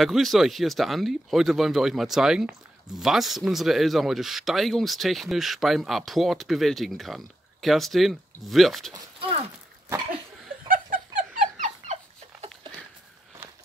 Ja, grüßt euch, hier ist der Andi. Heute wollen wir euch mal zeigen, was unsere Elsa heute steigungstechnisch beim Apport bewältigen kann. Kerstin wirft.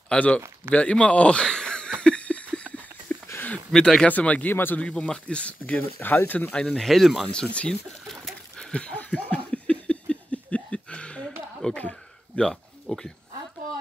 Also, wer immer auch mit der Kerstin mal jemals so eine Übung macht, ist gehalten, einen Helm anzuziehen. okay, ja, okay.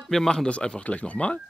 Wir machen das einfach gleich nochmal.